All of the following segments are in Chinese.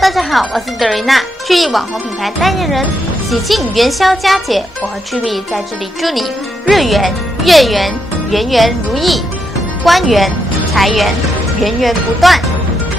大家好，我是德瑞娜，趣意网红品牌代言人。喜庆元宵佳节，我和趣意在这里祝你日圆月圆，圆圆如意，官圆财源源源不断，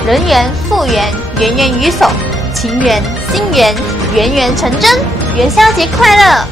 人缘复原，源源于手，情缘心缘，圆圆成真，元宵节快乐！